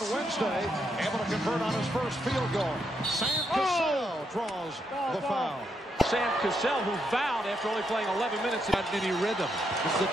on Wednesday, able to convert on his first field goal. Sam Cassell draws the foul. Sam Cassell, who vowed after only playing 11 minutes, not any rhythm.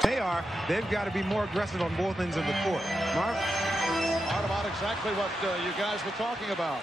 They are. They've got to be more aggressive on both ends of the court. Mark? Right about exactly what uh, you guys were talking about.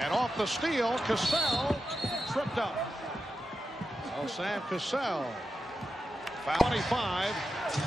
And off the steal, Cassell tripped up. Oh, Sam Cassell. Foul 25,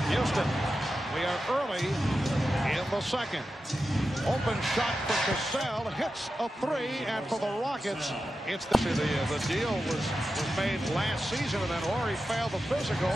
Houston. We are early in the second. Open shot for Cassell, hits a three, and for the Rockets, it's the, the, the deal was, was made last season, and then Horry failed the physical,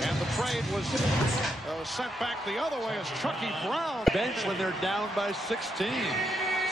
and the trade was uh, sent back the other way as Chucky Brown. Bench when they're down by 16.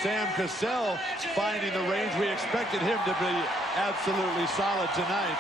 Sam Cassell finding the range. We expected him to be absolutely solid tonight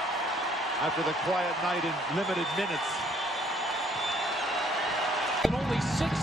after the quiet night in limited minutes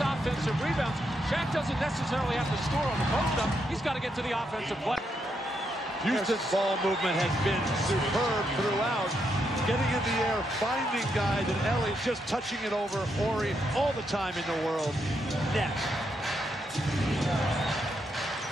offensive rebounds. Shaq doesn't necessarily have to score on the post-up. He's got to get to the offensive play. Houston's ball movement has been superb throughout. Getting in the air, finding guys, and Elie just touching it over Horry all the time in the world. Next.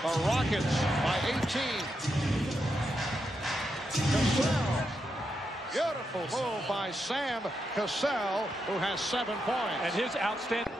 The Rockets by 18. Cassell Beautiful move by Sam Cassell, who has seven points. And his outstanding.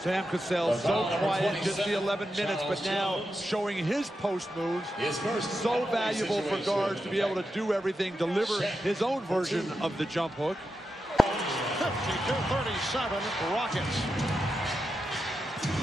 Sam Cassell so quiet just the 11 minutes, but now showing his post moves. So valuable for guards to be able to do everything, deliver his own version of the jump hook. 52-37 Rockets.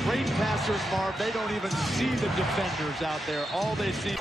Great passers, Marv. They don't even see the defenders out there. All they see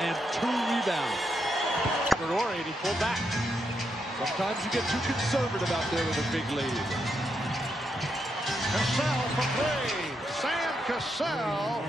and two rebounds. Horry, he pulled back. Sometimes you get too conservative out there with a big lead. Cassell for three. Sam Cassell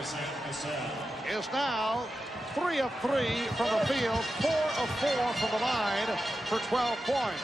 is now three of three from the field, four of four from the line for 12 points.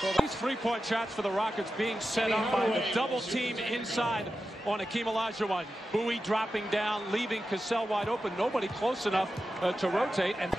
So these three-point shots for the Rockets being set up by the double team inside on Hakeem Olajuwon. Bowie dropping down, leaving Cassell wide open. Nobody close enough uh, to rotate. And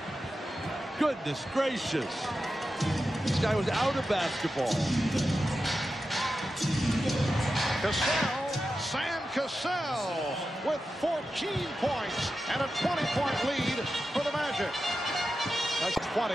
Goodness gracious. This guy was out of basketball. Cassell, Sam Cassell with 14 points and a 20-point lead for the Magic. That's 20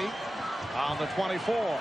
on the 24.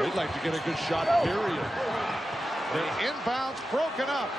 They'd like to get a good shot, period. The inbound's broken up.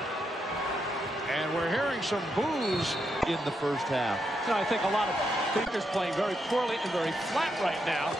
And we're hearing some boos in the first half. I think a lot of thinkers playing very poorly and very flat right now.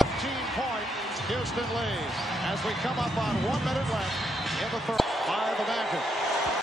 15 point Houston lead as we come up on one minute left in the third by the Magic.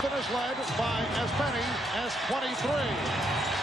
Houston is led by as many as 23.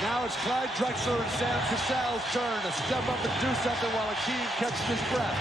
Now it's Clyde Drexler and Sam Cassell's turn to step up and do something while Hakeem catches his breath.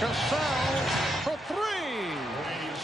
Cassell for three.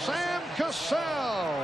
Sam Cassell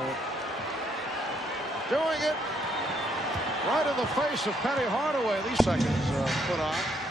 doing it right in the face of Penny Hardaway. These seconds uh, put on.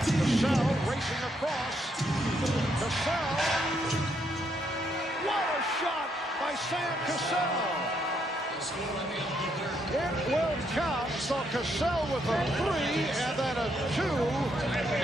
Cassell racing across. Cassell. What a shot by Sam Cassell. It will count. So Cassell with a three and then a two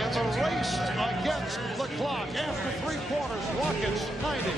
in the race against the clock. After three quarters, Rockets 90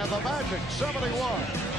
and the Magic 71.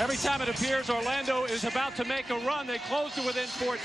Every time it appears Orlando is about to make a run, they close to within 14.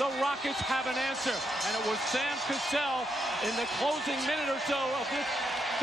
The Rockets have an answer, and it was Sam Cassell in the closing minute or so of this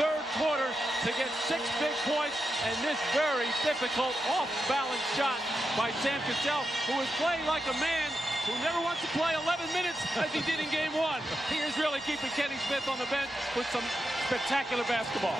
third quarter to get six big points and this very difficult off-balance shot by Sam Cassell, who is playing like a man who never wants to play 11 minutes as he did in game one. He is really keeping Kenny Smith on the bench with some spectacular basketball.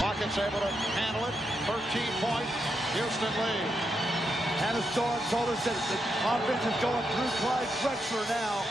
Rockets able to handle it. 13 points. Houston lead. Hannah Storm told us that the offense is going through Clyde Drexler now.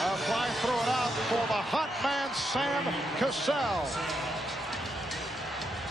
Uh, Clyde threw it out for the hot man, Sam Cassell.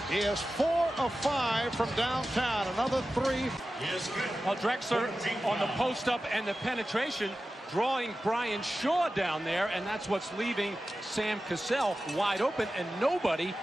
He is four of five from downtown. Another three. Well, Drexler on the post-up and the penetration, drawing Brian Shaw down there, and that's what's leaving Sam Cassell wide open, and nobody...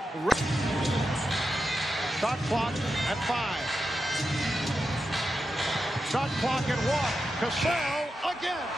Shot clock at five. Shot clock at one. Cassell again.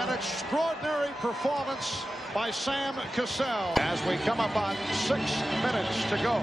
An extraordinary performance by Sam Cassell as we come up on six minutes to go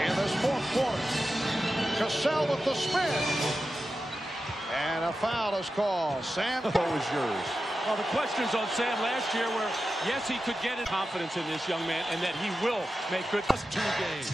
in this fourth quarter. Cassell with the spin. And a foul is called. Sam was yours. Well, the questions on Sam last year were, yes, he could get it. confidence in this young man and that he will make good two games.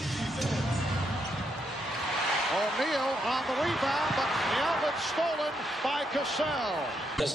O'Neal on the rebound, but the outlet stolen by Cassell.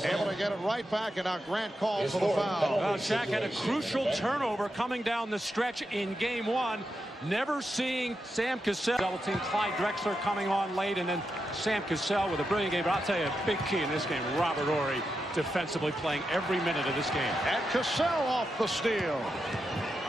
Able to get it right back, and now Grant calls for the foul. Well, Shaq had a crucial turnover coming down the stretch in game one. Never seeing Sam Cassell. Double team Clyde Drexler coming on late, and then Sam Cassell with a brilliant game. But I'll tell you, a big key in this game, Robert Horry defensively playing every minute of this game. And Cassell off the steal.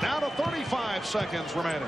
Now to 35 seconds remaining.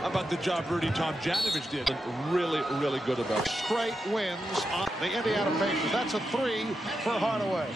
How about the job Rudy Tomjanovich did? Really, really good about it. Straight wins on the Indiana Pacers. That's a three for Hardaway.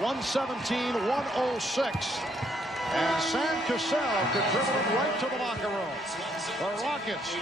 117-106. And Sam Cassell contributing right to the locker room. The Rockets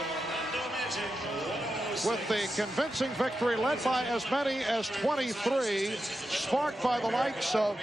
with the convincing victory led by as many as 23, sparked by the likes of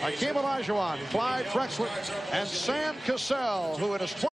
Hakeem Olajuwon, Clyde Drexler, and Sam Cassell, who in his 20